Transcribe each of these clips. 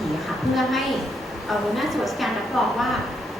4อะค่ะเพื่อให้เอ่อหัวหน้าส่วนราชการรับรองว่า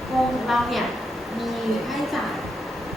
โรงของเราเนี่ยมีค่าใช้จ่าย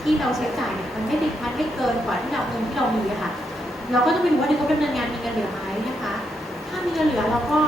ที่เราใช้จ่ายเนี่ยมันไม่ได้มันไม่เกินกว่าที่เราเงินที่เรามีค่ะ เราก็ต้องไปดูว่าในงบดำเนินงานมีเงินเหลือไหมนะคะ ถ้ามีเงินเหลือเราก็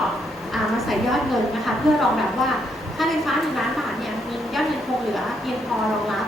อ่ามาใส่ยอดเงินนะคะ เพื่อรองรับว่าค่าไฟฟ้าหนึ่งล้านบาทเนี่ยมียอดเงินคงเหลือเพียงพอรองรับ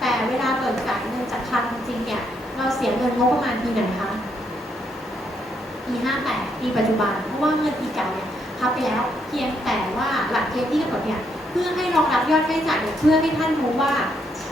แต่เวลาเบิกจ่ายเงินจากคลังจริงๆเนี่ยเราเสียเงินงบประมาณปีไหนคะปี58ปีปัจจุบันเพราะว่าเงินปีเก่าเนี่ย พับไปแล้ว เพียงแต่ว่าหลักเกณฑ์ที่กำหนดเนี่ยเพื่อให้รองรับยอดค่าใช้จ่ายเนี่ยเพื่อให้ท่านรู้ว่า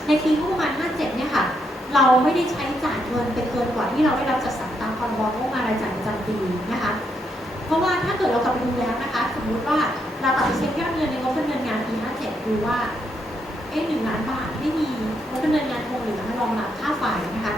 ในปีงบประมาณ 57 เนี่ยค่ะ เราไม่ได้ใช้จ่ายเงินไปเกินกว่าที่เราได้รับจัดสรรตามพรบงบประมาณรายจ่ายประจำปีนะคะ เพราะว่าถ้าเกิดเรากลับไปดูแล้วนะคะ สมมุติว่าเรากลับไปเช็คยอดเงินในงบดำเนินงานปี 57 ดูว่าเอ๊ะหนึ่งล้านบาทไม่มีงบดำเนินงานคงเหลือมารองรับค่าไฟนะคะ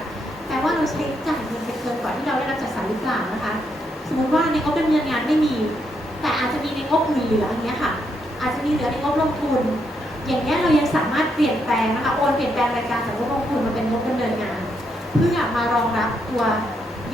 แต่ว่าเราใช้จ่ายเงินไปเกินกว่าที่เราได้รับจัดสรรหรือเปล่านะคะ สมมติว่าในงบดำเนินงานไม่มี แต่อาจจะมีในงบอื่นเหลืออย่างเงี้ยค่ะ อาจจะมีเหลือในงบลงทุน อย่างเงี้ยเรายังสามารถเปลี่ยนแปลงนะคะโอนเปลี่ยนแปลงรายการจากงบลงทุนมาเป็นงบดำเนินงาน เพื่อมารองรับตัว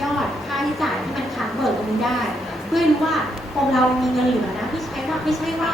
ยอดค่าใช้จ่ายที่มันค้างเบิกตรงนี้ได้ เพื่อรู้ว่ากรมเรามีเงินเหลือนะไม่ใช่ว่าไม่ใช่ว่า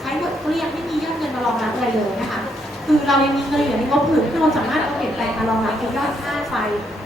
ใช้หมดเกลี้ยงไม่มียอดเงินมารองรับอะไรเลยนะคะคือเรายังมีเงินเหลือในงบอื่นที่เราสามารถเอาเปลี่ยนแปลงมารองรับตัวยอดค่าไฟ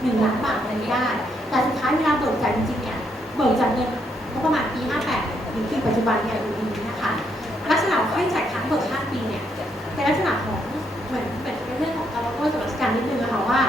หนึ่งล้านบาทอันนี้ได้ แต่สุดท้ายเวลาเบิกจ่ายจริงๆเนี่ยเบิกจากเงินงบประมาณปี 58 หรือปีปัจจุบันเนี่ยอยู่ดีนะคะลักษณะค่าใช้จ่ายค้างเบิกข้ามปีเนี่ยเป็นลักษณะของเหมือนเหมือนเป็นเรื่องของการละเมิดส่วนราชการนิดนึงอะค่ะว่า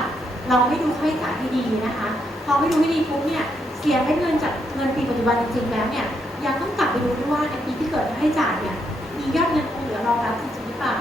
เราไม่ดูค่าใช้จ่ายให้ดีนะคะพอไม่ดูให้ดีปุ๊บเนี่ยเสียให้เงินจากเงินปีปัจจุบันจริงๆแล้วเนี่ยยังต้องกลับไปดูด้วยว่าในปีที่เกิดใช้จ่ายเนี่ยมียอดเงินคงเหลือรองรับจริงๆหรือเปล่า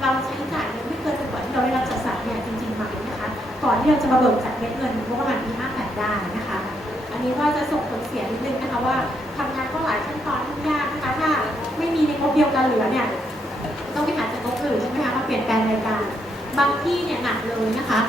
เราใช้จ่ายเงินไม่เกินกว่าที่เราได้รับจัดสรรเนี่ยจริงๆไหมนะคะ ก่อนที่เราจะมาเบิกจากเม็ดเงินงบประมาณปี58ได้นะคะ อันนี้ก็จะส่งผลเสียนิดนึงนะคะว่าทำงา ก็หลายขั้นตอนยุ่ยากนะคะถ้าไม่มีในงบเดียวกันเหลือเนี่ยต้องไปหาจากงบอื่นใช่ไหมคะมาเปลี่ยนแปลงรายการ บางที่เนี่ยหนักเลยนะคะ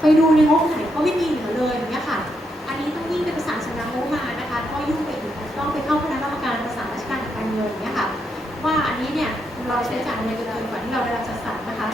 ไปดูในงบไหนก็ไม่มีเหลือเลยอย่างเงี้ยค่ะ อันนี้ต้องยิ่งเป็นประสานสำนักงบมานะคะก็ยุ่งไปอีกต้องไปเข้าคณะกรรมการประสานราชการการเงินอย่างเงี้ยค่ะ ว่าอันนี้เนี่ยเราใช้จ่ายเงินเกินกว่าที่เราได้รับจัดสรรนะคะ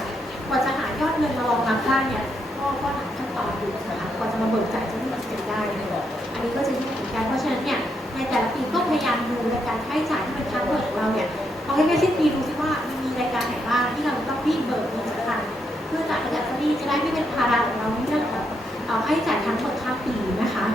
กว่าจะหายอดเงินมารองรับได้เนี่ยก็ก็หนักขั้นตอนอยู่นะคะกว่าจะมาเบิกจ่ายจะที่มันเป็นได้เนี่ยอันนี้ก็จะยิ่งเหมือนกันเพราะฉะนั้นเนี่ย ในแต่ละปีก็พยายามดูรายการค่าใช้จ่ายที่มันค้างเบิกของเราเนี่ยพอใกล้ๆสิ้นปีดูซิว่ามันมีรายการไหนบ้างที่เราต้องรีบเบิกเงินสำคัญเพื่อจ่ายประหยัดหนี้จะได้ไม่เป็นภาระของเราในเรื่องของเอ่อค่าใช้จ่ายค้างเบิกข้ามปีนะคะ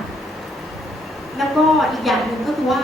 แล้วก็อีกอย่างหนึ่งก็คือว่า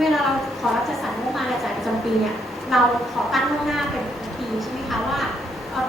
เวลาเราขอรับจัดสรรงบประมาณรายจ่ายประจำปีเนี่ยเราขอตั้งล่วงหน้าเป็นปีใช่ไหมคะว่า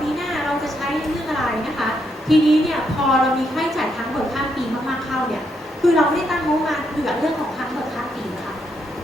ปีหน้าเราจะใช้เรื่องอะไรนะคะ ทีนี้เนี่ยพอเรามีค่าใช้จ่ายค้งเบิกข้ามปีมากๆเข้าเนี่ยคือเราไม่ได้ตั้งงบประมาณเผื่อเรื่องของค้างเบิกข้ามปีนะคะ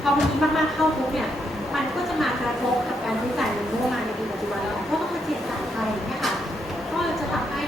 พอมันมีมากๆเข้าปุ๊บเนี่ย มันก็จะมากระทบกับการใช้จ่ายเงินงบประมาณในปีปัจจุบันเราก็ต้องมาเจียดจ่ายไปนะคะก็จะทำให้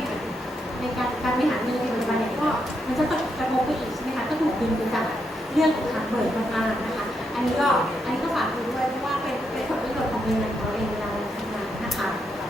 ในการการบริหารเงินในปัจจุบันเนี่ยก็มันจะต้องกระทบไปอีกใช่ไหมคะก็ถูกดึงไปจากเรื่องของค้างเบิกมากๆนะคะ อันนี้ก็อันนี้ก็ฝากดูด้วยเพราะว่าเป็นเป็นผลประโยชน์ของเงินของเราเองเวลาเราทำงานนะคะ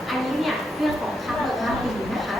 อันนี้เนี่ยเรื่องของค้างเบิกข้าปีนะคะ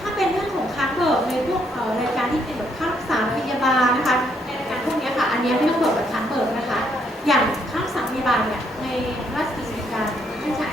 ถ้าเป็นเรื่องของค้างเบิกในพวกรายการที่เป็นแบบค่ารักษาพยาบาลนะคะในรายการพวก ค่ะ อันนี้ไม่ต้องเบิกแบบค้างเบิกนะคะ อย่างค่ารักษาพยาบาลเนี่ยในราชกิจการไม่ใช่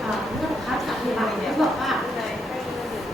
เอ่อเรื่องของค่ารักษาพยาบาลเนี่ยบอกว่า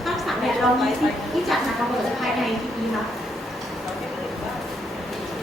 ค่ารักษาเนี่ยเรามีสิทธิ์ที่จะหักเบิกภายในกี่ปีคะ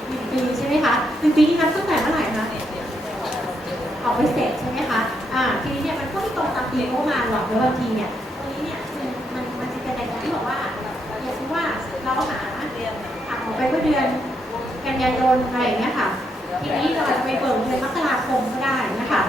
หนึ่งปีใช่ไหมคะหนึ่งปีนี่นับตั้งแต่เมื่อไหร่คะออกไปเสร็จใช่ไหมคะอ่าทีนี้เนี่ยมันก็ไม่ตรงตามปีงบประมาณหรอกแล้วบางทีเนี่ยตรงนี้เนี่ยคือมันมันจะเป็นรายการที่บอกว่าอย่างเช่นว่าเราหาหักออกไปเมื่อเดือน ยายนอะไรอย่างเงี้ยค่ะ ทีนี้เราอาจจะไปเบิกเดือนมกราคมก็ได้นะคะ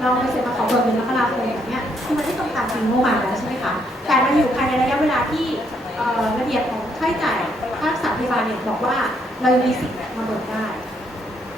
เราไปเสร็จมาขอเบิกเดือนมกราคมอย่างเงี้ยคือมันไม่ตรงตามปีงบประมาณแล้วใช่ไหมคะแต่มันอยู่ภายในระยะเวลาที่ระเบียบของค่าใช้จ่ายค่ารักษาพยาบาลเนี่ยบอกว่าเรายังมีสิทธิ์มาเบิกได้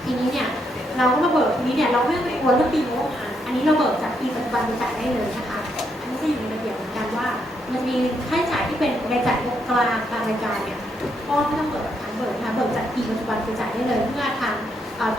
ทีนี้เนี่ยเราก็มาเบิกทีนี้เนี่ยเราไม่อไปกลัวเรื่องปีงบประมาอันนี้เราเบิกจากปีปัจจุบันไปจ่ายได้เลยนะคะอันนี้จะอยู่ในระเบียบเหมือนกันว่า มันจะมีค่าใช้จ่ายที่เป็นรายจ่ายกลางตามรายการเนี่ย ก็ไม่ต้องเบิกทางเบิกนะคะเบิกจากปีปัจจุบันไปจ่ายได้เลยเมื่อทาง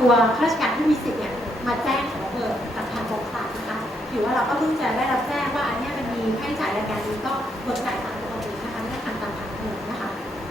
ตัวข้าราชการที่มีสิทธิ์เนี่ยมาแจ้งขอเบิกกับทางกองคลังนะคะถือว่าเราก็เพิ่งจะได้รับแจ้งว่าอันนี้มันมีค่าใช้จ่ายรายการนี้ก็เบิกจ่ายตามปกตินะคะไม่ได้ทำตามผังเงินนะคะ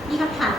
มีคำถาม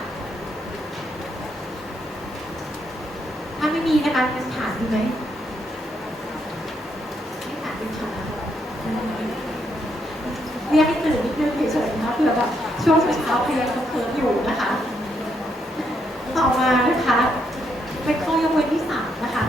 ถ้าไม่มีนะคะจะถามดีไหมถามเป็นคำเรียกให้ตื่นนิดนึงเฉยๆนะคะเผื่อแบบช่วงเช้าๆเพลียเคิร์อยู่นะคะ ต่อมานะคะ เป็นข้อยกเว้นที่สามนะคะ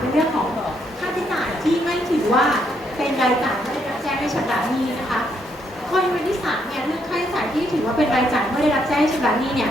งชำระหนี้เนี่ย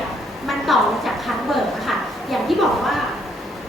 มันต่อมาจากค้างเบิกอะค่ะ อย่างที่บอกว่า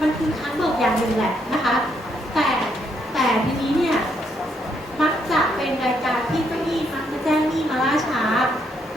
มันคือค้างเบิกอย่างหนึ่งแหละนะคะ แต่แต่ทีนี้เนี่ย มักจะเป็นรายการที่เจ้าหนี้มักจะแจ้งหนี้มาล่าช้า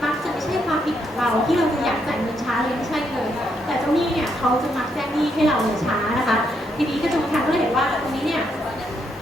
มักจะไม่ใช่ความผิดของเราที่เราจะอยากจ่ายเงินช้าเลยไม่ใช่เลย แต่เจ้าหนี้เนี่ยเขาจะมักแจ้งหนี้ให้เราเนี่ยช้านะคะ ทีนี้ก็จะมาทำให้เห็นว่าตรงนี้เนี่ย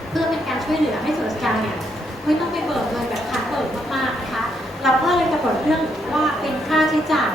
เพื่อเป็นการช่วยเหลือให้ส่วนราชการเนี่ยไม่ต้องไปเบิกเงินแบบค้างเบิกมากๆนะคะ เราก็เลยกำหนดเรื่องว่าเป็นค่าใช้จ่าย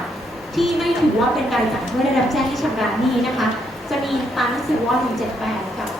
ที่ไม่ ถือว่าเป็นรายจ่ายเมื่อได้รับแจ้งให้ชำระหนี้นะคะ จะมีตามหนังสือว178กับ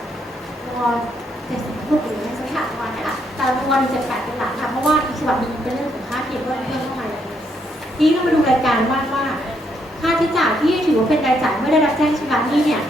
ว76หรืออะไรสักอย่างวันนะคะแต่ว178เป็นหลักค่ะเพราะว่าอีกฉบับหนึงเป็นเรื่องของค่าเคเบิลเพิ่มเข้ามาเลยทีนี้เรามาดูรายการว่าว่า ค่าใช้จ่ายที่ถือว่าเป็นรายจ่ายเมื่อได้รับแจ้งชำระหนี้เนี่ย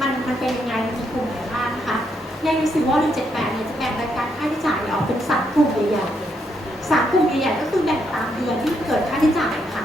มันมันเป็นยังไงมีกลุ่มไหนบ้างนะคะในหนังสือว่า178เนี่ยจะแบ่งรายการค่าใช้จ่ายออกเป็นสามกลุ่มใหญ่ๆสามกลุ่มใหญ่ๆก็คือแบ่งตามเดือนที่เกิดค่าใช้จ่ายค่ะ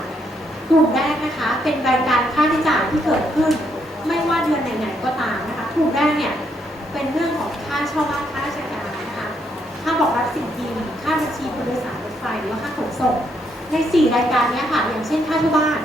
กลุ่มแรกนะคะเป็นรายการค่าใช้จ่ายที่เกิดขึ้น ไม่ว่าเดือนไหนๆก็ตามนะคะกลุ่มแรกเนี่ยเป็นเรื่องของค่าเช่าบ้านค่าราชการนะคะค่าบอกรับสิ่งพิมพ์ค่าบัญชีผู้โดยสารรถไฟหรือว่าค่าขนส่งในสี่รายการนี้ค่ะอย่างเช่นค่าเช่าบ้าน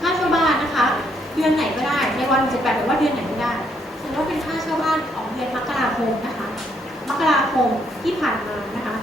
ค่าเช่าบ้านนะคะ เดือนไหนก็ได้ในวันจะแปดหรือว่าเดือนไหนก็ได้สมมติว่าเป็นค่าเช่าบ้านของเดือนมกราคมนะคะมกราคมที่ผ่านมานะคะ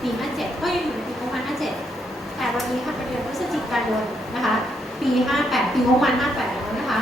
ปี57ก็ยังอยู่ในปีงบประมาณ57 แต่วันนี้ค่ะเป็นเดือนพฤศจิกายนนะคะ ปี 58 ปีงบประมาณ58แล้วนะคะ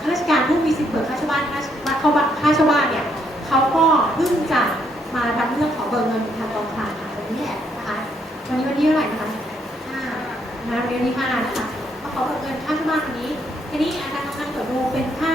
ข้าราชการผู้มีสิทธิ์เบิกค่าเช่าบ้านค่าเข้าบ้านค่าเช่าบ้านเนี่ยเขาก็เพิ่งจะมาทำเรื่องขอเบิกเงินทางกองคลังค่ะวันนี้แหละนะคะวันนี้วันที่เท่าไหร่นะคะห้านะวันนี้วันที่ห้านะคะก็ขอเบิกเงินค่าเช่าบ้านวันนี้ทีนี้อาจารย์กำลังตรวจดูเป็นค่า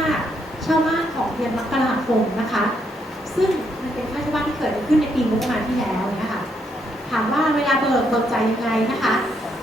เช่าบ้านของเดือนมกราคมนะคะ ซึ่งมันเป็นค่าเช่าบ้านที่เกิดขึ้นในปีงบประมาณที่แล้วนะคะ ถามว่าเวลาเบิกเบิกจ่ายยังไงนะคะ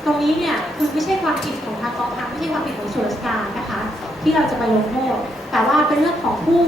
ตรงนี้เนี่ยคือไม่ใช่ความผิดของทางกองทัพไม่ใช่ความผิดของส่วนราชการนะคะ ที่เราจะไปลงโทษแต่ว่าเป็นเรื่องของผู้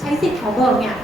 ใช้สิทธิ์เขาเบิกเนี่ย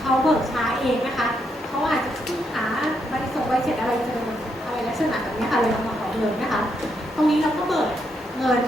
เขาเบิกช้าเองนะคะเขาอาจจะเพิ่งหาใบส่งใบเสร็จอะไรเจออะไรลักษณะแบบนี้ค่ะเลยมาขอเงินนะคะ ตรงนี้เราก็เบิกเงิน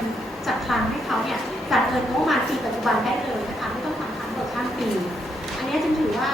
จากคลังให้เขาเนี่ยจัดเงินงบประมาณปีปัจจุบันได้เลยนะคะไม่ต้องทำครั้งเบิกข้ามปี อันนี้จึงถือว่า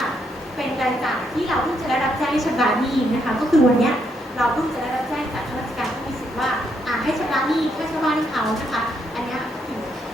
เป็นรายจ่ายที่เราเพิ่งจะได้รับแจ้งให้ชำระหนี้นะคะ ก็คือวันนี้เราเพิ่งจะได้รับแจ้งจากข้าราชการผู้มีสิทธิ์ว่าอ่าให้ชำระหนี้ค่าเช่าบ้านให้เขานะคะ อันนี้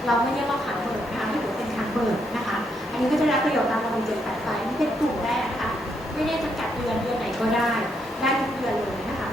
เราไม่เรียกว่าขังเบิกนะคะถือว่าเป็นขังเบิกนะคะ อันนี้ก็จะได้ประโยชน์ตามระเบียบแปดไปนี่เป็นกลุ่มแรกนะคะไม่ได้จำกัดเดือนเดือนไหนก็ได้ได้ทุกเดือนเลยนะคะ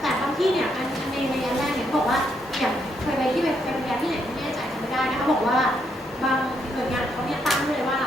แต่บางที่เนี่ยอันในในอันแรกเนี่ยบอกว่าอย่างเคยไปที่ไปไปบรรยายที่ไหนไม่แน่ใจจำไม่ได้นะคะบอกว่าบางหน่วยงานเขาเนี่ยตั้งเลยว่า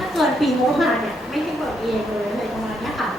ถ้าเกินปีงบมาเนี่ยไม่ให้เบิกเองเลยอะไรประมาณนี้ค่ะ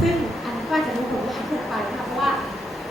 ซึ่งอันนี้ก็จะดูโหดร้ายเกินไปนะคะเพราะว่า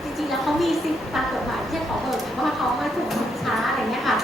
จริงๆแล้วเขามีสิทธิ์ตามกฎหมายที่ขอเบิกแต่ว่าเขามาส่งเงินช้าอะไรเงี้ยค่ะ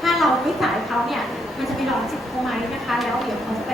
ถ้าเราไม่จ่ายเขาเนี่ยมันจะไปหลอกสิทธิ์เขาไหมนะคะ แล้วเดี๋ยวเขาจะไป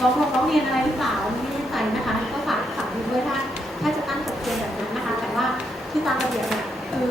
ร้องร้องร้องเรียนอะไรหรือเปล่าไม่แน่ใจนะคะ ก็ฝากฝากดูด้วยถ้าถ้าจะตั้งกฎเกณฑ์แบบนั้นนะคะ แต่ว่าคือตามระเบียบเนี่ยคือ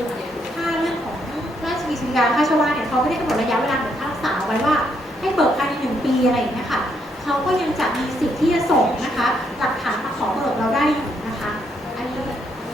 ถ้าเรื่องของราชกิจสิการค่าเช่าบ้านเนี่ยเขาไม่ได้กำหนดระยะเวลาเหมือนค่ารักษาไว้ว่าให้เบิกภายในหนึ่งปีอะไรอย่างเงี้ยค่ะ เขาก็ยังจะมีสิทธิ์ที่จะส่งนะคะหลักฐานมาขอเบิกเราได้อยู่นะคะ อันนี้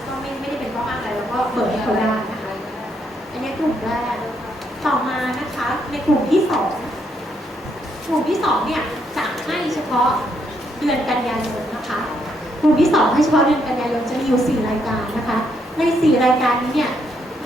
ก็ไม่ไม่ได้เป็นข้ออ้างอะไรแล้วก็เบิกให้เขาได้นะคะ อันนี้กลุ่มแรกต่อมานะคะในกลุ่มที่สองกลุ่มที่สองเนี่ยจะให้เฉพาะเดือนกันยายนนะคะกลุ่มที่สองให้เฉพาะเดือนกันยายนจะมีอยู่สี่รายการนะคะ ในสี่รายการนี้เนี่ย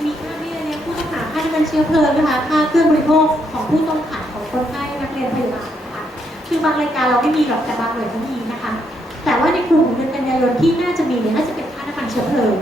มีค่าเบี้ยเลี้ยงผู้ต้องหาค่าน้ำมันเชื้อเพลิงนะคะค่าเครื่องบริโภคของผู้ต้องขังของคนไข้นักเรียนพยาบาล คือบางรายการเราไม่มีหรอกแต่บางหน่วยเขามีนะคะ แต่ว่าในกลุ่มเดือนกันยายนที่น่าจะมีเนี่ยน่าจะเป็นค่าน้ำมันเชื้อเพลิง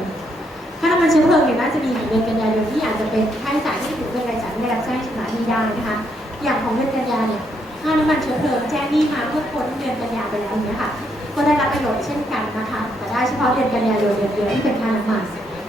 ค่าน้ำมันเชื้อเพลิงเนี่ยน่าจะมีของเดือนกันยายนที่อาจจะเป็นค่าใช้จ่ายที่ถือเป็นรายจ่ายไม่ได้รับแจ้งชำระหนี้ได้นะคะ อย่างของเดือนกันยาเนี่ยค่าน้ำมันเชื้อเพลิงแจ้งหนี้มาเมื่อพ้นเดือนกันยาไปแล้วเนี้ยค่ะ ก็ได้รับประโยชน์เช่นกันนะคะ แต่ได้เฉพาะเดือนกันยายนเดือนเดียวที่เป็นค่าน้ำมัน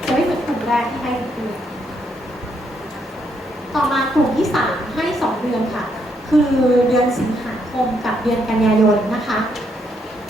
จะไม่เหมือนกลุ่มแรกที่ให้ทุกเดือนต่อมากลุ่มที่สามให้สองเดือนค่ะ คือเดือนสิงหา คมกับเดือนกันยายนนะคะ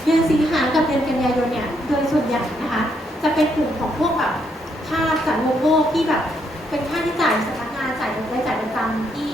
เดือนสิงหากับเดือนกันยายนเนี่ยโดยส่วนใหญ่นะคะ จะเป็นกลุ่มของพวกแบบค่าจัดโลโกที่แบบเป็นค่าที่จ่ายสำนักงานจ่ายรายจ่ายประจำที่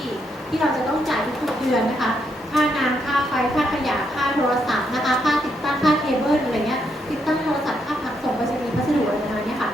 ที่เราจะต้องจ่ายทุกๆเดือนนะคะ ค่าน้ำค่าไฟค่าขยะค่าโทรศัพท์นะคะค่าติดตั้งค่าเคเบิลอะไรเงี้ยติดตั้งโทรศัพท์ค่าผักส่งไปรษณีย์พัสดุอะไรประมาณเนี้ยค่ะ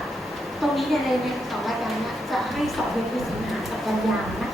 ตรงนี้ในในสองรายการเนี้ยจะให้สองเดือนคือสิงหากับกันยานะคะ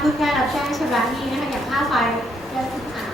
เพิ่งได้รับแจ้งชำระหนี้นะคะอย่างค่าไฟเดือนสิงหา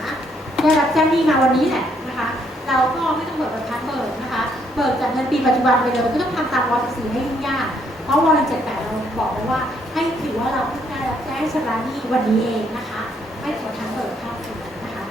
ได้รับแจ้งหนี้มาวันนี้แหละนะคะ เราก็ไม่ต้องเบิกแบบค้างเบิกนะคะ เบิกจากเงินปีปัจจุบันไปเลยไม่ต้องทำตามวอร์สี่ให้ยุ่งยากเพราะวอร์เจ็ดแปดเราบอกไว้ว่า ให้ถือว่าเราเพิ่งได้รับแจ้งชำระหนี้วันนี้เองนะคะไม่ขอค้างเบิกข้ามปีนะคะ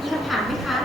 มีคำถามไหมคะ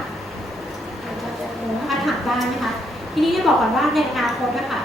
อาจจะงงนะคะถามได้ไหมคะ ทีนี้จะบอกก่อนว่าในอนาคตนะคะ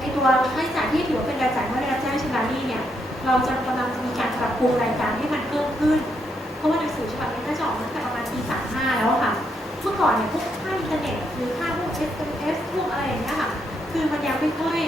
ไอตัวค่าใช้จ่ายที่ถือว่าเป็นรายจ่ายเมื่อได้รับแจ้งชำระหนี้เนี่ย เราจะกำลังจะมีการปรับปรุงรายการให้มันเพิ่มขึ้น เพราะว่าหนังสือฉบับนี้น่าจะออกมาตั้งแต่ประมาณปี35แล้วค่ะ เมื่อก่อนเนี่ยพวกค่าอินเทอร์เน็ตหรือค่าพวก SMS พวกอะไรอย่างเงี้ยค่ะ คือมันยังไม่ค่อย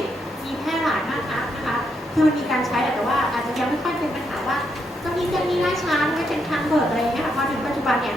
มีแพร่หลายมากนักนะคะ คือมันมีการใช้แต่ว่าอาจจะยังไม่ค่อยเป็นปัญหาว่าจะมีจะมีล่าช้าไม่เป็นทางเบิกอะไรอย่างเงี้ยค่ะพอถึงปัจจุบันเนี่ย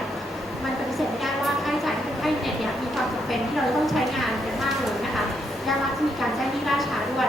มันปฏิเสธไม่ได้ว่าค่าใช้จ่ายที่เป็นค่าอินเทอร์เน็ตเนี่ยมีความจำเป็นที่เราจะต้องใช้งานกันมากเลยนะคะและมักจะมีการแจ้งหนี้ล่าช้าด้วย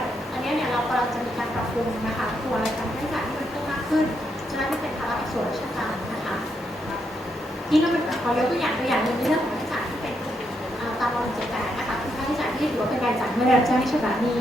นเนี้เนี่ยเรากำลังจะมีการปรับปรุงนะคะตัวรายการค่าใช้จ่ายที่มันเพิ่มมากขึ้นจะได้ไม่เป็นภาระกับส่วนราชการนะคะนี่ก็เป็นขอยกตัวอย่างตัวอย่างหนึ่งในเรื่องของค่าใช้จ่ายที่เป็นอ่าตามวงเจ็ดแปดนะคะคือค่าใช้จ่ายที่ถือว่าเป็นรายจ่ายเมื่อได้รับแจ้งให้ชำระหนี้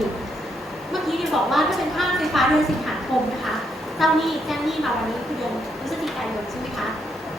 เมื่อกี้เนี่ยบอกว่าถ้าเป็นค่าไฟฟ้าเดือนสิงหาคมนะคะเจ้าหนี้แจ้งหนี้มาวันนี้คือเดือนพฤศจิกายนใช่ไหมคะ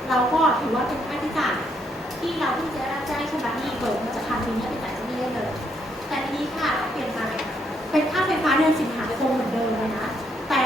เราก็ถือว่าเป็นค่าใช้จ่ายที่เราเพิ่งจะได้รับแจ้งชำระหนี้เบิกมาจากทางนี้เนี่ยเป็นจ่ายเจ้าหนี้ได้เลย แต่ทีนี้ค่ะเปลี่ยนมาเป็น ป็นค่าไฟฟ้าเดือนสิงหาคมเหมือนเดิมเลยนะ แต่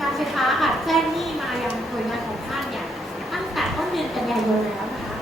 การไฟฟ้าค่ะแจ้งหนี้มายังหน่วยงานของท่านเนี่ยตั้งแต่ต้นเดือนกันยายนแล้วนะคะ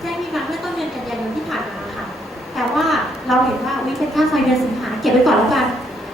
แจ้งหนี้มาเมื่อต้นเดือนกันยายนที่ผ่านมาค่ะ แต่ว่าเราเห็นว่าวิเป็นค่าไฟเดือนสิงหาเก็บไว้ก่อนแล้วกัน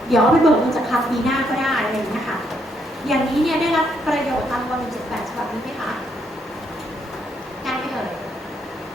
เดี๋ยวเอาไปเบิกเงินจากคลังปีหน้าก็ได้อะไรอย่างเงี้ค่ะ อย่างนี้เนี่ยได้รับประโยชน์ตามวัน178ฉบับนี้ไหมคะได้ไหมเอ่ย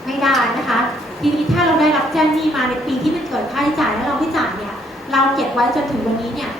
ไม่ได้นะคะ ทีนี้ถ้าเราได้รับแจ้งหนี้มาในปีที่มันเกิดค่าใช้จ่ายแล้วเราไม่จ่ายเนี่ย เราเก็บไว้จนถึงวันนี้เนี่ย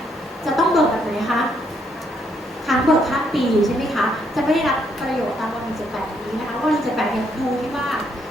จะต้องเบิกแบบไหนคะค้างเบิกข้าปีใช่ไหมคะ จะไม่ได้รับประโยชน์ตามวัน178นี้นะคะวัน178เนี่ยดูที่ว่า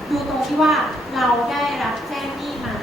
ดูตรงที่ว่าเราได้รับแจ้งหนี้มา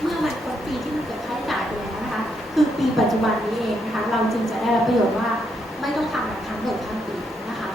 เมื่อมันพ้นปีที่มันเกิดค่าใช้จ่ายไปแล้วนะคะ คือปีปัจจุบันนี้เองนะคะ เราจึงจะได้รับประโยชน์ว่าไม่ต้องทำแบบค้างเบิกข้าปีนะคะ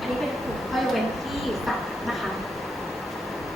อันนี้เป็นกลุ่มข้อยกเว้นที่สามนะคะ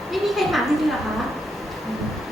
ไม่มีใครถามจริงๆหรอคะ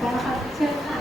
แล้วค่ะเชิญค่ะ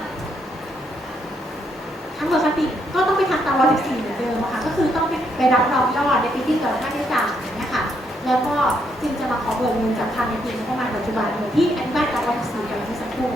ทั้งหมดสติก็ต้องไปทำตามร้อยสิบสี่เหมือนเดิมอะค่ะ ก็คือต้องไปไปรับรองยอดในปีที่เกิดค่าใช้จ่ายเงี้ยค่ะ แล้วก็จึงจะมาขอเบิกเงินจากทางในปีงบประมาณปัจจุบันโดยที่อธิบายตามร้อยสิบสี่กันเมื่อสักครู่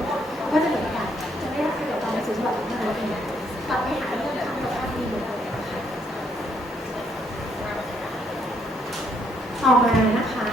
ก็จะเหมือนกันจะไม่ได้ประโยชน์ตามหนังสือฉบับนี้เท่านั้นเองกลับไปหาเรื่องทำกับภาพดีเหมือนเดิมนะคะต่อมานะคะ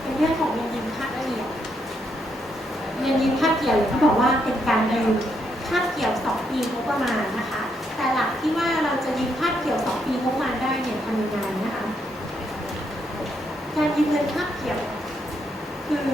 เป็นเรื่องของเงินยืมค่าเกี่ยเงินยืมค่าเกี่ยวเขาบอกว่าเป็นการยืมค่าเกี่ยว2 ประมาณนะคะ แต่หลักที่ว่าเราจะยืมค่าเกี่ยว 2 ปีงบประมาณได้เนี่ยทำยังไงนะคะ การยืมเงินค่าเกี่ยว คือ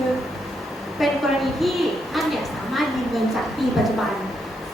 เป็นกรณีที่ท่านเนี่ยสามารถยืมเงินจากปีปัจจุบัน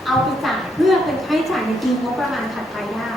เอาไปจ่ายเพื่อเป็นค่าใช้จ่ายในปีงบประมาณถัดไปได้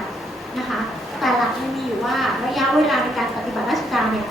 นะคะ แต่หลักมันมีอยู่ว่าระยะเวลาในการปฏิบัติราชการเนี่ย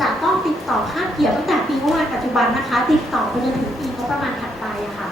จะต้องติดต่อค่าเกี่ยวตั้งแต่ปีงบประมาณปัจจุบันนะคะ ติดต่อไปจนถึงปีงบประมาณถัดไปอะค่ะ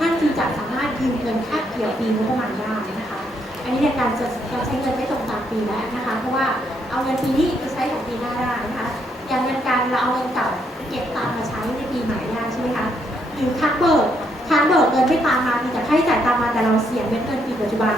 ท่านจึงจะสามารถยืมเงินค่าเกี่ยวปีงบประมาณได้นะคะ อันนี้ในการจะเราใช้เงินไม่ตรงตามปีแล้วนะคะ เพราะว่าเอาเงินปีนี้ไปใช้ของปีหน้าได้นะคะ อย่างเงินการเราเอาเงินเก่าเก็บตามมาใช้ในปีใหม่ได้ใช่ไหมคะหรือค้างเบิกค้างเบิกเงินไม่ตามมามีแต่ค่าใช้จ่ายตามมาแต่เราเสียเม็ดเงินปีปัจจุบัน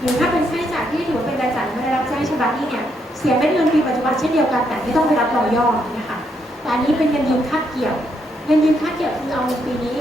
หรือถ้าเป็นค่าใช้จ่ายที่ถือว่าเป็นรายจ่ายไม่ได้รับแจ้งฉบับนี้เนี่ยเสียเม็ดเงินปีปัจจุบันเช่นเดียวกันแต่ไม่ต้องไปรับรองยอนะคะแต่อันนี้เป็นเงินยืมค่าเกี่ยว เงินยืมค่าเกี่ยวคือเอาเงินปีนี้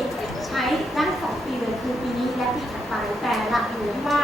ใช้ได้สองปีเลยคือปีนี้และปีถัดไปแต่หลักอยู่ที่ว่า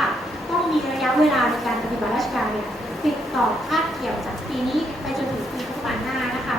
ต้องมีระยะเวลาในการปฏิบัติราชการเนี่ยติดต่อค่าเกี่ยวจากปีนี้ไปจนถึงปีประมาณหน้านะคะ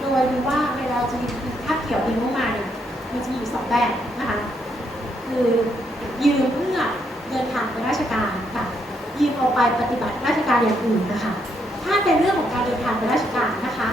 โดยดูว่าเวลาจะยืมค่าเกี่ยวปีงบประมาณเนี่ยมันจะมีอยู่สองแบบนะคะคือยืมเพื่อเดินทางไปราชการค่ะยืมเอาไปปฏิบัติราชการอย่างอื่นนะคะ ถ้าเป็นเรื่องของการเดินทางไปราชการนะคะ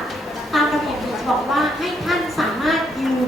ตามระเบียบเนี่ยจะบอกว่าให้ท่านสามารถยืม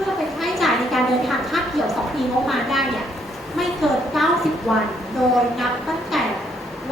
พื่อเป็นค่าใช้จ่ายในการเดินทางคาเกี่ยว2ปีงบมาได้เนี่ยไม่เกิน 90 วัน โดยนับตั้งแต่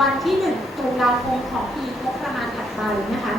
วันที่ 1 ตุลาคมของปีงบประมาณถัดไปนะคะ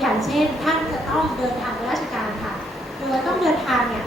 อย่างเช่นท่านจะต้องเดินทางไปราชการค่ะ โดยต้องเดินทางเนี่ย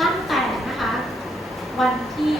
ตั้งแต่นะคะวันที่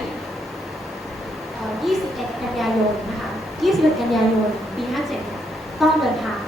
เอ่อ21 กันยายนนะคะ 21 กันยายน ปี 57 เนี่ยต้องเดินทาง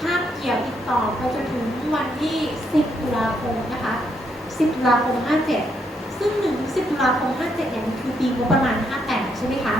คาบเกี่ยวติดต่อไปจนถึงวันที่ 10 ตุลาคมนะคะ 10 ตุลาคม 57 ซึ่ง1ถึง10ตุลาคม 57เนี่ยมันคือปีงบประมาณ 58 ใช่ไหมคะ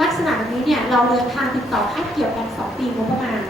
ลักษณะแบบนี้เนี่ยเราเดินทางติดต่อคาบเกี่ยวกัน 2 ปีงบประมาณ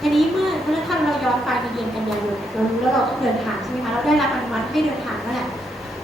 ทีนี้เมื่อเพนั้นถ้าเราย้อนไปในเดือนกันยายนเนี่ยเรารู้แล้วเราต้องเดินทางใช่ไหมคะเราได้รับอนุมัติให้เดินทางนั่นแหละ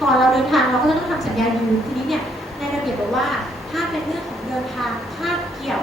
ก่อนเราเดินทางเราก็ต้องทำสัญญายืมทีนี้เนี่ยในระเบียบบอกว่าถ้าเป็นเรื่องของเดินทางคาบเกี่ยว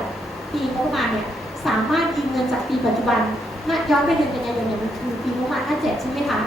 ปีงบประมาณเนี่ยสามารถยืมเงินจากปีปัจจุบันถ้าย้อนไปเดือนกันยายนเนี่ยมันคือปีงบประมาณ57ใช่ไหมคะ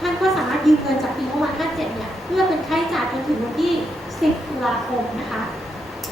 ท่านก็สามารถยืมเงินจากปีงบประมาณ57 เนี่ย เพื่อเป็นค่าใช้จ่ายจนถึงวันที่ 10 ตุลาคมนะคะ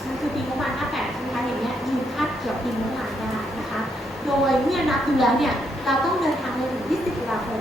มันคือปีงบประมาณ58ใช่ไหมคะอย่างเงี้ยยืมคาดเกี่ยวปีงบประมาณได้นะคะ โดยเมื่อนับดูแล้วเนี่ยเราต้องเดินทางไปถึงที่10ตุลาคม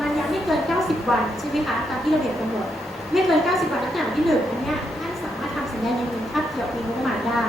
มันยังไม่เกิน 90 วันใช่ไหมคะตามที่ระเบียบกำหนดไม่เกิน 90 วันตั้งแต่วันที่หนึ่งอันเนี้ยท่านสามารถทำสัญญายืมเงินคาดเกี่ยวปีงบประมาณได้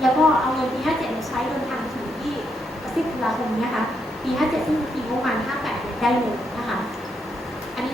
แล้วก็เอาเงินปี57มาใช้เดินทางถึงที่10ตุลาคมเนี้นะคะปี 57 ซึ่งปีงบประมาณ58 ได้เลยนะคะ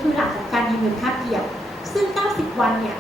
คือหลักของการยืมเงินค่าเกี่ยว ซึ่ง 90 วันเนี่ย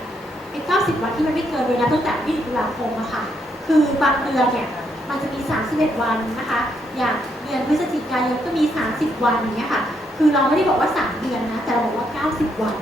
ไอ้90 วันที่มันไม่เกินเลยนะตั้งแต่วันที่ตุลาคมอะค่ะ คือบางเดือนเนี่ยมันจะมี 31 วันนะคะ อย่างเดือนพฤศจิกายนก็มี 30 วันอย่างเงี้ยค่ะ คือเราไม่ได้บอกว่า 3 เดือนนะ แต่เราบอกว่า 90 วัน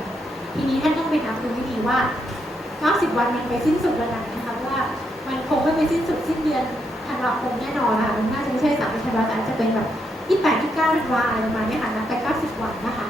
ทีนี้ท่านต้องไปนับดูให้ดีว่า 90 วันมันไปสิ้นสุดวันไหนนะคะว่า มันคงไม่ไปสิ้นสุดสิ้นเดือนธันวาคมแน่นอนนะคะมันน่าจะไม่ใช่3ธันวาคมแต่จะเป็นแบบ28 29ธันวาอะไรประมาณนี้ค่ะนับไป 90 วันนะคะ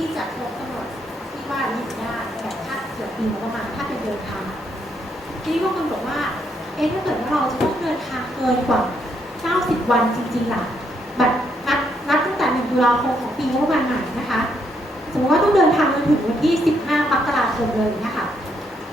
ที่จะครบกำหนดที่ว่ายืมได้แบบถ้าเกิดปีงบประมาณถ้าเป็นเดินทางทีนี้บางคนบอกว่า เอ๊ะถ้าเกิดว่าเราจะต้องเดินทางเกินกว่า 90 วันจริงๆล่ะบบนัดนัดตั้งแต่1ตุลาคมของปีงบประมาณใหม่นะคะสมมติว่าต้องเดินทางจนถึงวันที่ 15 มกราคมเลยนะคะ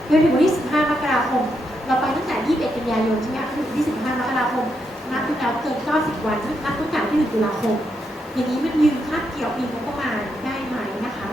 จนถึงวันที่ 15 มกราคม เราไปตั้งแต่ 21 กันยายนใช่ไหมคะถึงที่ 15 มกราคม นับตั้งแต่เกิน 90 วันนับตั้งแต่วันที่ 1 ตุลาคม อย่างนี้มันยืมคาดเกี่ยวปีงบประมาณได้ไหมนะคะ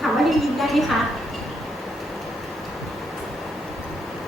ถามว่ายังยืมได้ไหมคะ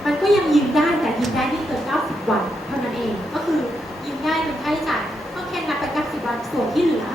มันก็ยังยืมได้แต่ยืมได้ไม่เกิน 90 วันเท่านั้นเอง ก็คือยืมได้เป็นค่าใช้จ่ายก็แค่นับไป 90 วันส่วนที่เหลือ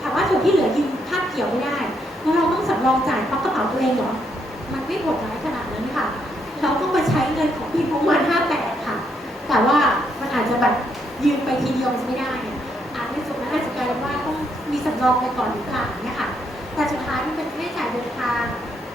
ถามว่าส่วนที่เหลือยืมคาดเกี่ยวไม่ได้แล้วเราต้องสำรองจ่ายเพราะกระเป๋าตัวเองเหรอ มันไม่โหดร้ายขนาดนั้นค่ะ เราต้องมาใช้เงินของปีงบประมาณ58 ค่ะ แต่ว่ามันอาจจะแบบยืมไปทีเดียวไม่ได้าจในส่วนนั้นอาจะกายเป็นว่าต้องมีสำรองไปก่อนหรือเปล่าเนี่ยค่ะ แต่สุดท้ายมันเป็นค่าใช้จ่ายเดินทาง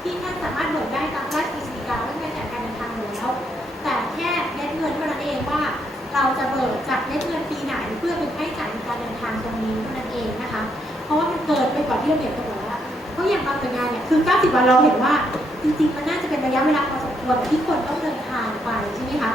ที่ท่านสามารถเบิกได้ตามราชกิจกาว่าค่าใช้จ่ายการเดินทางอยู่แล้ว แต่แค่เน็ตเงินเท่านั้นเองว่า เราจะเบิกจากเน็ตเงินปีไหนเพื่อเป็นค่าใช้จ่ายในการเดินทางตรงนี้เท่านั้นเองนะคะ เพราะว่ามันเกินไปกว่าที่ระเบียบกำหนดแล้วเพราะอย่างบางหน่วยงานเนี่ยคือ 90 วันเราเห็นว่าจริงๆ มันน่าจะเป็นระยะเวลาพอสมควรที่คนต้องเดินทางไปใช่ไหมคะ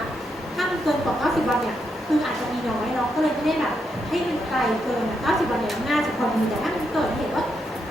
ถ้ามันเกินกว่า 90 วันเนี่ย คืออาจจะมีน้อยเราะก็เลยไม่ได้แบบให้มันไกลเกินอะ90วันเนี่ยน่าจะพอดีแต่ถ้ามันเกิดเหตุว่า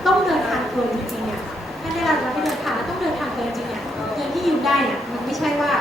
ต้องเดินทางเกินจริงๆเนี่ยถ้าได้รับเราไปเดินทางแล้วต้องเดินทางเกินจริงเนี่ยเงินที่ยืมได้เนี่ยมันไม่ใช่ว่า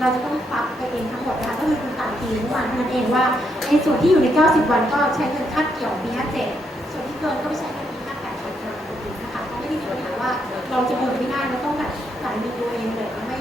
เราจะต้องฟักไปเองทั้งหมดนะคะก็คือคุณตามปีเมื่อวานนั้นเองว่าในส่วนที่อยู่ใน 90 วันก็ใช้เงินคาดเกี่ยวปี57ส่วนที่เกินก็ไปใช้เงินปี58ส่วนกลางนะคะก็ไม่ได้มีปัญหาว่าเราจะเบิกไม่ได้เราต้องแบบจ่ายเงินตัวเองเลยไม่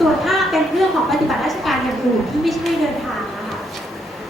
ส่วนถ้าเป็นเรื่องของปฏิบัติราชการอย่างอื่นที่ไม่ใช่เดินทางนะคะ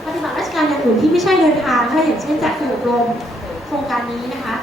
ปฏิบัติราชการอย่างอื่นที่ไม่ใช่เดินทางถ้าอย่างเช่นจัดฝึกอบรมโครงการนี้นะคะ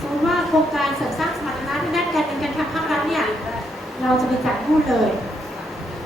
สมมติว่าโครงการเสริมสร้างสมรรถนะทางด้านการเงินการคลังภาครัฐเนี่ยเราจะไปจัดพูดเลย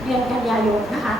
เดือนกันยายนนะคะ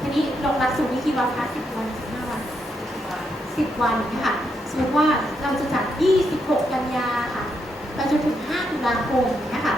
ทีนี้ลงหลักสูตรนี้กี่วันคะสิบวันสิบห้าวันสิบวันค่ะสมมติว่าเราจะจัด 26 กันยาค่ะไปจนถึง 5 ตุลาคมอย่างเงี้ยค่ะ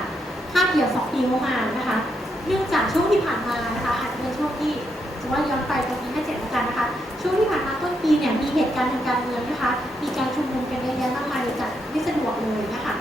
ค่าเกี่ยว 2 ปีงบประมาณนะคะ เนื่องจากช่วงที่ผ่านมานะคะอาจจะเป็นช่วงที่สมมติว่าย้อนไปตรงนี้ให้เจ็ดล้วกันนะคะ ช่วงที่ผ่านมาต้นปีเนี่ยมีเหตุการณ์ทางการเมืองนะคะ มีการชุมนุมกันเยอะแยะมากมายจัดไม่สะดวกเลยนะคะ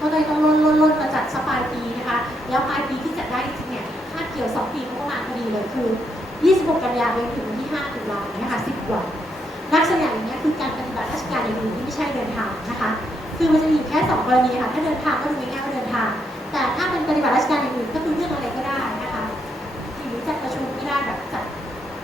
ก็เลยต้องลดลดลดมาจัดสปายปีนะคะ แล้วปลายปีที่จัดได้จริงเนี่ยคาดเกี่ยว 2 ปีงบประมาณพอดีเลยคือ 26 กันยายนถึงวันที่ 5 ตุลาเนี่ยค่ะ 10 วันลักษณะอย่างนี้ยคือการปฏิบัติราชการอย่างอื่นที่ไม่ใช่เดินทางนะคะ คือมันจะมีแค่สองกรณีค่ะ ถ้าเดินทางก็ดูง่ายๆว่าเดินทาง แต่ถ้าเป็นปฏิบัติราชการอย่างอื่นก็คือเรื่องอะไรก็ได้นะคะหรือจัดประชุมก็ได้แบบจัด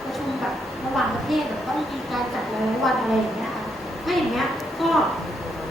ประชุมแบบระหว่างประเทศแบบต้องมีการจัดหลายวันอะไรอย่างเงี้ยค่ะถ้าอย่างเงี้ยก็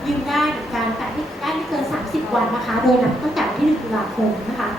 ยืมได้เหมือนกันแต่ที่ได้ไม่เกิน 30 วันนะคะ โดยนับตั้งแต่วันที่1ตุลาคมนะคะ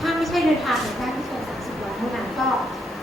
ถ้าไม่ใช่เดินทางได้ไม่เกิน 30 วันเท่านั้นก็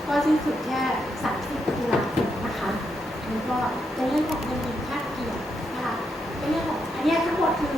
ก็สิ้นสุดแค่30ตุลาคมนะคะแล้วก็เป็นเรื่องของเงินยืมค่าเกี่ยวนะคะเป็นเรื่องของอันนี้ทั้งหมดคือ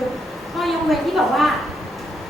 ข้อยกเว้นที่แบบว่า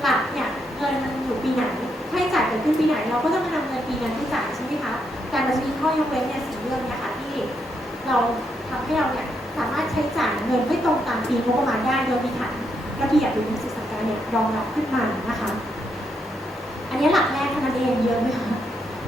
หลักเนี่ยเงินมันอยู่ปีไหนค่าใช้จ่ายเกิดขึ้นปีไหน เราก็ต้องมานำเงินปีนั้นที่จ่ายใช่ไหมคะแต่มันจะมีข้อยกเว้นเนี่ยสี่เรื่องเนี่ยค่ะที่เราทำให้เราเนี่ยสามารถใช้จ่ายเงินไม่ตรงตามปีงบประมาณได้โดยมีฐานระเบียบหรือหนังสือสั่งการเนี่ยรองรับขึ้นมานะคะ อันนี้หลักแรกเท่านั้นเองเยอะไหมคะ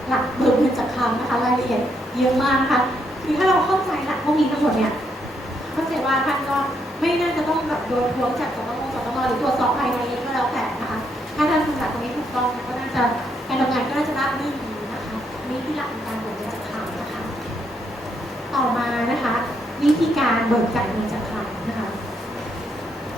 หลักเบิกเงินจากคลังนะคะรายละเอียดเยอะมากนะคะคือถ้าเราเข้าใจหลักพวกนี้ทั้งหมดเนี่ยเข้าใจว่าท่านก็ ไม่น่าจะต้องแบบโดนทวงจากสตงสตงหรือตรวจสอบภายในก็แล้วแต่นะคะ ถ้าท่านทำหลักตรงนี้ถูกต้องก็น่าจะการทำงานก็น่าจะราบรื่นดีนะคะนี่คือหลักในการเบิกเงินจากคลังนะคะ ต่อมานะคะ วิธีการเบิกจ่ายเงินจากคลังนะคะ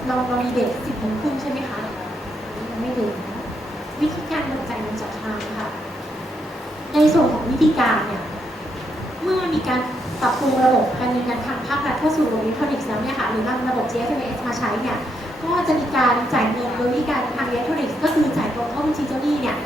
เราเรามีเด็กสิบโมงครึ่งใช่ไหมคะยังไม่เด็กนะวิธีการเบิกจ่ายเงินจากคลังค่ะในส่วนของวิธีการเนี่ยเมื่อมีการ ปรับปรุงระบบการเงินการคลังภาครัฐเข้าสู่ระบบอิเล็กทรอนิกส์แล้วเนี่ยค่ะหรือนำระบบ GFMS มาใช้เนี่ยก็จะมีการจ่ายเงินโดยวิธีการทางอิเล็กทรอนิกส์ก็คือจ่ายตรงเข้าบัญชีเจ้าหนี้เนี่ย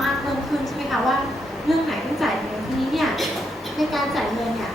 มากเพิ่มขึ้นใช่ไหมคะว่าเรื่องไหนต้องจ่ายเงินทีนี้เนี่ยในการจ่ายเงินเนี่ย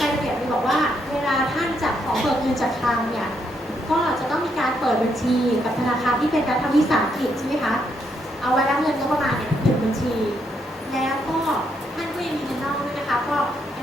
รายละเอียดเลยบอกว่าเวลาท่านจะขอเบิกเงินจากคลังเนี่ยก็จะต้องมีการเปิดบัญชีกับธนาคารที่เป็นรัฐวิสาหกิจใช่ไหมคะเอาไว้รับเงินก็ประมาณเนี่ยหนึ่งบัญชี แล้วก็ท่านก็ยังมีเงินนอกด้วยนะคะก็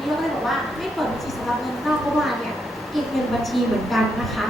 อันนี้เราก็เลยบอกว่าให้เปิดบัญชีสำหรับเงินนอกก็ว่าเนี่ยอีกหนึ่งบัญชีเหมือนกันนะคะ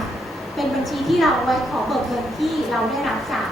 เป็นบัญชีที่เราไว้ขอเบิกเงินที่เราได้รับจาก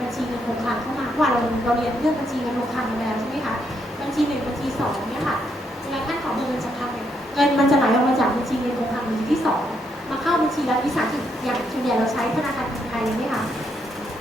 บัญชีเงินคงคลังเข้ามาเพราะว่าเราเราเรียนเรื่องบัญชีเงินคงคลังมาแล้วใช่ไหมคะบัญชีหนึ่งบัญชีสองเนี่ยค่ะเวลาท่านขอเบิกเงินจากคลังเนี่ยเงินมันจะไหลออกมาจากบัญชีเงินคงคลังบัญชีที่สองมาเข้าบัญชีรัฐวิสาหกิจอย่างส่วนใหญ่เราใช้ธนาคารกรุงไทยใช่ไหมคะ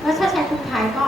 แล้วถ้าใช้กรุงไทยก็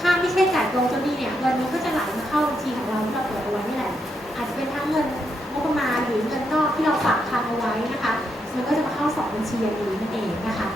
ถ้าไม่ใช่จ่ายตรงจ้าหนี้เนี่ยเงินมันก็จะไหลมาเข้าบัญชีของเราที่เราเปิดเอาไว้นี่แหละอาจจะเป็นทั้งเงิน งบประมาณหรือเงินนอกที่เราฝากคลังเอาไว้นะคะมันก็จะมาเข้าสองบัญชีนี้นั่นเองนะคะ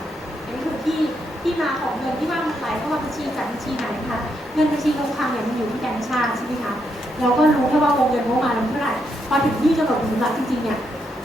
อันนี้คือที่ที่มาของเงินที่ว่ามันไหลเข้ามาบัญชีจากบัญชีไหนนะคะเงินบัญชีคงคลังเนี่ยมันอยู่ที่แบงก์ชาติใช่ไหมคะเราก็รู้แค่ว่าวงเงินงบประมาณเท่าไหร่พอถึงที่กำหนดถึงหลักจริงๆเนี่ย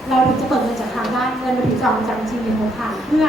เราถึงจะเปิดเงินจากคลังได้เงินมันถึงจะออกจากบัญชีเงินคงคลังเพื่อ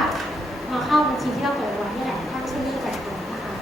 มาเข้าบัญชีที่เราเปิดไว้นี่แหละถ้าไม่ใช่เรื่องจ่ายตรงนะคะ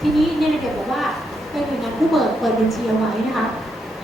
ทีนี้ในระเบียบบอกว่าเป็นหน่วยงานผู้เบิกเปิดบัญชีเอาไว้นะคะ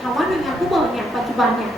ถามว่าหน่วยงานผู้เบิกเนี่ยปัจจุบันเนี่ย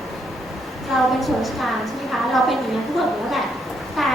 เราเป็นส่วนราชการใช่ไหมคะเราเป็นหน่วยงานผู้เบิกแล้วแหละแต่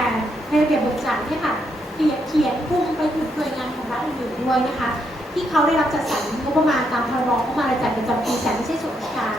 ในระเบียบเบิกจ่ายเนี่ยค่ะเขียนเขียนพุ่งไปถึงหน่วยงานของรัฐอื่นๆด้วยนะคะ ที่เขาได้รับจัดสรรงบประมาณตามพรบงบประมาณรายจ่ายประจำปีแต่ไม่ใช่ส่วนราชการ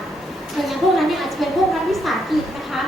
หน่วยงานพวกนั้นเนี่ยอาจจะเป็นพวกรัฐวิสาหกิจนะคะ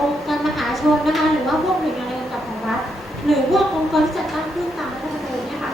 องค์การมหาชนนะคะหรือว่าพวกหน่วยงานอะไรต่างๆของรัฐหรือพวกองค์กรที่จัดตั้งขึ้นตามรัฐธรรมนูญเนี่ยค่ะ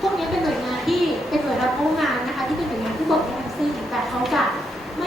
พวกนี้เป็นหน่วยงานที่เป็นหน่วยรับงบประมาณนะคะ ที่เป็นหน่วยงานผู้เบิกได้ทั้งสิ้นแต่เขาจะ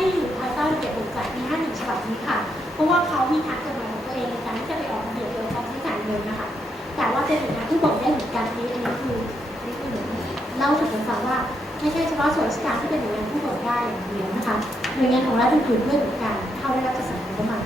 ไม่อยู่ภายใต้ระเบียบเบิกจ่ายปี51ฉบับนี้ค่ะ เพราะว่าเขามีทางกฎหมายของตัวเองในการที่จะไปออกระเบียบเกี่ยวกับการใช้จ่ายเงินนะคะ แต่ว่าเป็นหน่วยงานผู้เบิกได้เหมือนกันนี้อันนี้คือนนี้คือหน่วานเล่าสู่กันฟังว่าไม่ใช่เฉพาะส่วนราชการที่เป็นหน่วยงานผู้เบิกได้อย่างเดียวนะคะหน่วยงานของรัฐอื่นๆด้วยเหมือนกันเข้าได้รับจัดสรรงบประมาณ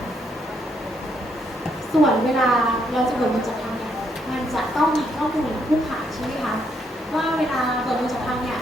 ส่วนเวลาเราจะเบิกเงินจากทางเนี่ยมันจะต้องมีข้อมูลขอผู้ขายใช่ไหมคะว่าเวลาเบิกเงินจากทางเนี่ย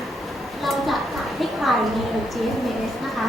เราจะจ่ายให้ใครในระบบ GSMS นะคะ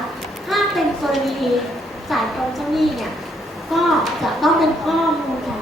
เป็นกรณีจ่ายตรงเจ้าหนี้เนี่ยก็จะต้องเป็นข้อมูลของ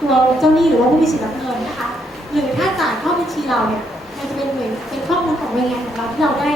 ตัวเจ้าหนี้หรือว่าผู้มีสิทธิ์รับเงินนะคะหรือถ้าจ่ายเข้าบัญชีเราเนี่ยมันจะเป็นหน่วยเป็นข้อมูลของหน่วยงานของเราที่เราได้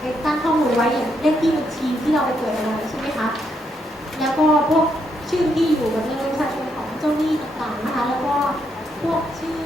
ไปตั้งข้อมูลไว้อย่างเลขที่บัญชีที่เราไปเปิดอาไว้ใช่ไหมคะแล้วก็พวกชื่อที่อยู่กับเรื่องประชาชนของเจ้าหนี้ต่างๆนะคะแล้วก็พวกชื่อ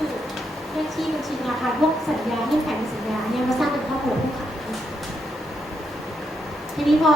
เลขที่บัญชีธนาคารพวกสัญญาเงื่อนไขในสัญญาเนี่ยมาสร้างเป็นข้อมูลผู้ขาย ทีนี้พอ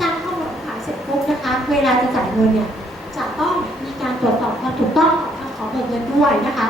สร้างข้อมูลขายเสร็จปุ๊บนะคะ เวลาจะจ่ายเงินเนี่ยจะต้องมีการตรวจสอบความถูกต้องของคำขอเบิกเงินด้วยนะคะ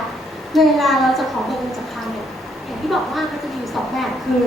เวลาเราจะขอเบิกเงินจากทางเนี่ยอย่างที่บอกว่ามันจะมีอยู่สองแบบคือ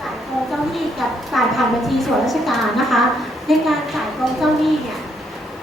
จ่ายตรงเจ้าหนี้กับจ่ายผ่านบัญชีส่วนราชการนะคะ ในการจ่ายตรงเจ้าหนี้เนี่ย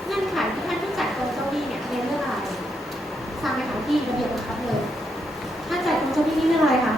เงื่อนไขที่ท่านต้องจ่ายตรงเจ้าหนี้เนี่ยเป็นเรื่องอะไรทราบไหมคะที่ระเบียบบังคับเลย ถ้าจ่ายตรงเจ้าหนี้นี่เรื่องอะไรคะ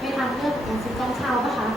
ไปทำเรื่องการซื้อจ้างเช่าปะคะ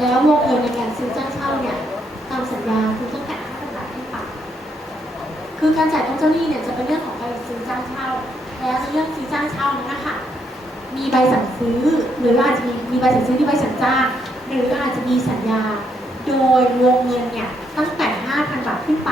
แล้ววงเงินในการ ซื้อจ้างเช่าเนี่ยตามสัญญาคือตั้งแต่5,000บาทขึ้นไปคือการจ่ายตรงเจ้าหนี้เนี่ยจะเป็นเรื่องของการซื้อจ้างเช่า แล้วในเรื่องซื้อจ้างเช่านั้นนะคะมีใบสั่งซื้อหรืออาจจะมีมีใบสั่งซื้อมีใบสั่งจ้างหรืออาจจะมีสัญญา โดยวงเงินเนี่ยตั้งแต่ 5,000 บาทขึ้นไป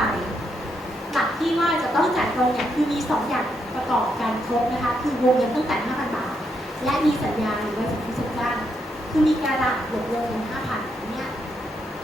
หลักที่ว่าจะต้องจ่ายตรงเนี่ยคือมี 2 อย่างประกอบกันครบนะคะ คือวงเงินตั้งแต่ 5,000 บาท และมีสัญญาหรือใบสั่งซื้อสัญจ้างคือมีการละบวกวงเงิน5,000เนี่ย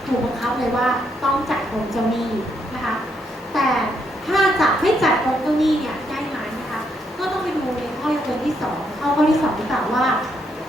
ถูกบังคับเลยว่าต้องจ่ายตรงเจ้าหนี้นะคะ แต่ถ้าจะไม่จ่ายตรงเจ้าหนี้เนี่ยได้ไหมนะคะ ก็ต้องไปดูในข้อยกเว้นที่สองข้อข้อที่สองที่กล่าวว่า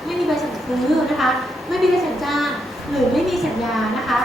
ไม่มีใบสั่งซื้อนะคะ ไม่มีใบสั่งจ้าง หรือไม่มีสัญญานะคะ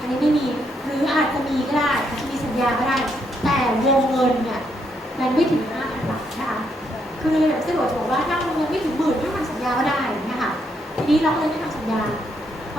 อันนี้ไม่มีหรืออาจจะมีก็ได้อาจจะมีสัญญาก็ได้ แต่วงเงินเนี่ยมันไม่ถึง5,000บาทนะคะคือแบบสะดวกจะบอกว่าถ้าวงเงินไม่ถึงหมื่นไม่ทำสัญญาก็ได้นะคะทีนี้เราก็เลยไม่ทำสัญญา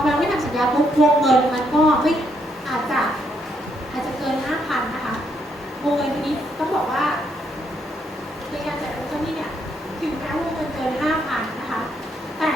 อเราไม่ทำสัญญาปุ๊บวงเงินมันก็ไม่อาจจะอาจจะเกินห้าพันนะคะวงเงินทีนี้ต้องบอกว่าในการจ่ายของเจ้าหนี้เนี่ยถึงแม้วงเงินเกินห้าพันนะคะ แต่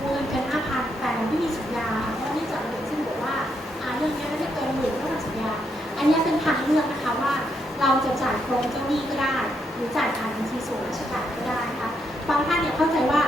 วงเงินเกินห้าพันแต่ไม่มีสัญญาค่ะเพราะนี่จากระเบียบซึ่งบอกว่าอ่าเรื่องนี้ไม่ได้เกินหมื่นต้องทำสัญญา อันนี้เป็นทางเลือกนะคะว่าเราจะจ่ายตรงเจ้าหนี้ก็ได้ หรือจ่ายผ่านบัญชีส่วนราชการก็ได้นะคะบางท่านเนี่ยเข้าใจว่า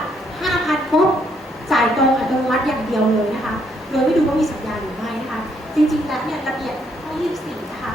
จ่ายตรงอัตโนมัติอย่างเดียวเลยนะคะ โดยไม่ดูว่ามีสัญญาหรือไม่นะคะ จริงๆแล้วเนี่ยระเบียบข้อ 24 นะคะ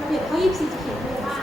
ระเบียบข้อ 24 จะเขียนไว้ว่า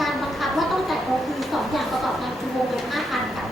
การบังคับว่าต้องจ่ายตรงคือสองอย่างประกอบกันคือวงเงิน5,000กับ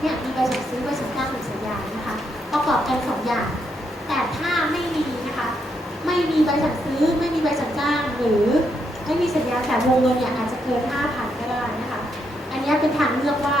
เนี่ยมีใบสั่งซื้อใบสั่งจ้างหรือสัญญานะคะ ประกอบกันสองอย่าง แต่ถ้าไม่มีนะคะ ไม่มีใบสั่งซื้อ ไม่มีใบสั่งจ้าง หรือไม่มีสัญญาแต่วงเงินเนี่ยอาจจะเกิน 5,000 ก็ได้นะคะ อันนี้เป็นทางเลือกว่า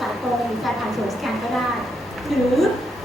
จ่ายตรงหรือจ่ายผ่านส่วนราชการก็ได้ หรือ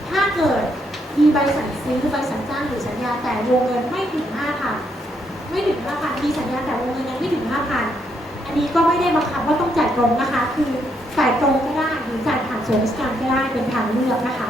ถ้าเกิดมีใบสั่งซื้อใบสั่งจ้างหรือสัญญาแต่วงเงินไม่ถึง5,000ไม่ถึง5,000มีสัญญาแต่วงเงินยังไม่ถึง5,000อันนี้ก็ไม่ได้บังคับว่าต้องจ่ายตรงนะคะ คือจ่ายตรงก็ได้หรือจ่ายผ่านส่วนราชการก็ได้เป็นทางเลือกนะคะ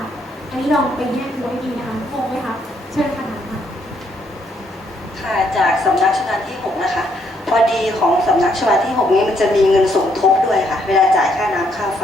อันนี้ลองไปแยกดูให้ดีนะคะงงไหมคะเชิญค่ะนันค่ะค่ะจากสำนักชำนาญที่6นะคะพอดีของสำนักชำนาญที่6นี้มันจะมีเงินสมทบด้วยค่ะ เวลาจ่ายค่าน้ำค่าไฟ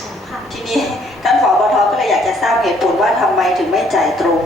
อ๋อค่ะทีนี้ ท่านผอบทก็เลยอยากจะทราบเหตุผลว่าทำไมถึงไม่จ่ายตรง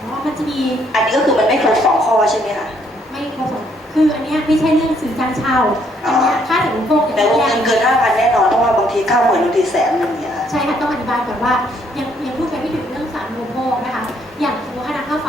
อ๋อมันจะมีอันนี้ก็คือมันไม่ครบสองข้อใช่ไหมคะไม่ครบสองคืออันเนี้ยไม่ใช่เรื่องซื้อจ้างเช่าอันเนี้ยค่าสินค้าเนี่ยแต่วงเงินเกินห้าพันแน่นอนเพราะว่าบางทีเข้าหมื่นบางทีแสนหนึ่งเนี่ยค่ะใช่ค่ะต้องอธิบายก่อนว่ายังยังพูดกันไม่ถึงเรื่องสารอุปโภคนะคะอย่างสมมติค่าน้ำค่าไฟ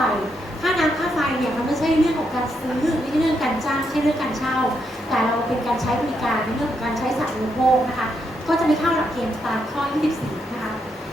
ค่าน้ำค่าไฟเนี่ยมันไม่ใช่เรื่องของการซื้อไม่ใช่เรื่องการจ้างไม่ใช่เรื่องการเช่า แต่เราเป็นการใช้บริการในเรื่องของการใช้สารอุปโภคนะคะก็จะไม่เข้าหลักเกณฑ์ตามข้อ 24นะคะ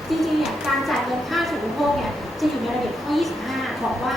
จริงๆเนี่ยการจ่ายเงินค่าส่วนอุปโภคเนี่ยจะอยู่ในระเบียบข้อ 25 บอกว่า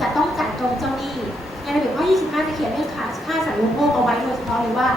จะต้องจ่ายตรงเจ้าหนี้ในระเบียบข้อ 25 จะเขียนเรื่องค่าค่าสารุปโภคเอาไว้โดยเฉพาะเลยว่า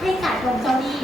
ให้จ่ายตรงเจ้าหนี้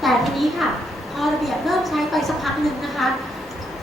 แต่ทีนี้ค่ะ พอระเบียบเริ่มใช้ไปสักพักหนึ่งนะคะ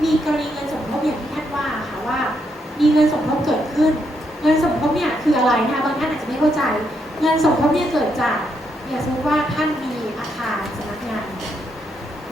มีกรณีเงินสมทบอย่างที่ท่านว่าค่ะว่า มีเงินสมทบเกิดขึ้น เงินสมทบเนี่ยคืออะไรนะคะบางท่านอาจจะไม่เข้าใจ เงินสมทบเนี่ยเกิดจากอย่างสมมติว่าท่านมีอาคารสำนักงาน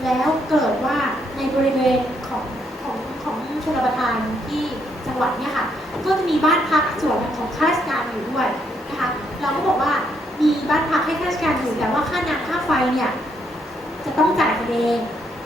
แล้วเกิดว่าในบริเวณของของของชลประทานที่จังหวัดเนี่ยค่ะ ก็จะมีบ้านพักส่วนของข้าราชการอยู่ด้วยนะคะ เราก็บอกว่ามีบ้านพักให้ข้าราชการอยู่แต่ว่าค่าน้ำค่าไฟเนี่ยจะต้องจ่ายกันเอง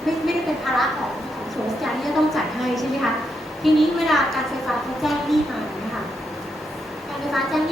ไม่ไม่ได้เป็นภาระของของส่วนราชการที่จะต้องจ่ายให้ใช่ไหมคะ ทีนี้เวลาการไฟฟ้าเขาแจ้งหนี้มานะคะการไฟฟ้าแจ้งหนี้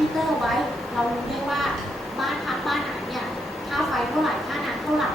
มิเตอร์ไว้ เรารู้ได้ว่าบ้านพักบ้านไหนเนี่ยค่าไฟเท่าไหร่ค่าน้ำเท่าไหร่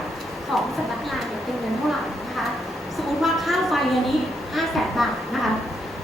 ของสำนักงานเนี่ยเป็นเงินเท่าไหร่นะคะ สมมติว่าค่าไฟเดือนนี้5แสนบาทนะคะ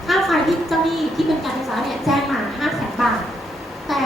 ค่าไฟที่เจ้าหนี้ที่เป็นการไฟฟ้าเนี่ยแจ้งมา5แสนบาท แต่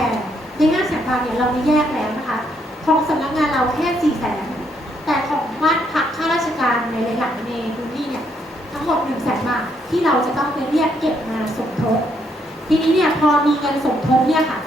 ใน5แสนบาทเนี่ยเราไม่แยกแล้วนะคะของสำนักงานเราแค่4แสนแต่ของบ้านพักข้าราชการในหลายๆในพื้นที่เนี่ยทั้งหมด1แสนบาทที่เราจะต้องไปเรียกเก็บมาสมทบ ทีนี้เนี่ยพ อมีเงินสมทบเนี่ยค่ะ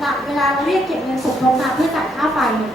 หลักเวลาเราเรียกเก็บเงินสมทบมาเพื่อจ่ายค่าไฟเนี่ย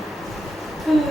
คือ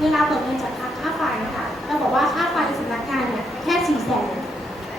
เวลาเบิกเงินจากทางค่าไฟนะคะเราบอกว่าค่าไฟสำนักงานเนี่ยแค่สี่แสน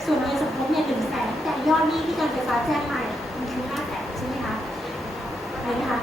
ส่วนเงินสมทบเนี่ยหนึ่งแสนแต่ยอดหนี้ที่การไฟฟ้าแจ้งมามันคือห้าแสนใช่ไหมคะอะไรนะคะ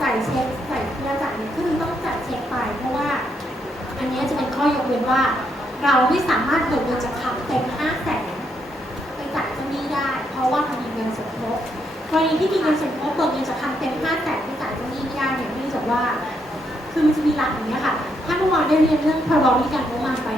จ่ายเช็คจ่ายเพื่อจ่ายเนี่ยคือต้องจ่ายเช็คไป เพราะว่า อันนี้จะเป็นข้อยกเว้นว่า เราไม่สามารถเบิกเงินจากคำเต็มห้าแสน จ่ายเจ้าหนี้ได้ เพราะว่ามันมีเงินสมทบกรณีที่มีเงินสมทบเบิกเงินจากคำเต็มห้าแสนไปจ่ายเจ้าหนี้ไม่ได้เนี่ยนื่จากว่า คือมันจะมีหลักอย่างนี้ยค่ะถ้าเมื่อวานได้เรียนเรื่องพรบวิการงบประมาณไป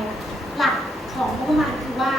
หลักของงบประมาณคือว่า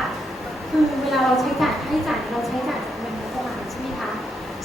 คือเวลาเราใช้จ่ายค่าใช้จ่ายเราใช้จ่ายจากเงินงบประมาณใช่ไหมคะ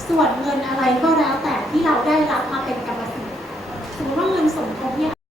ส่วนเงินอะไรก็แล้วแต่ที่เราได้รับมาเป็นกรรมสิทธิ์สมมติว่าเงินสมทบเนี่ย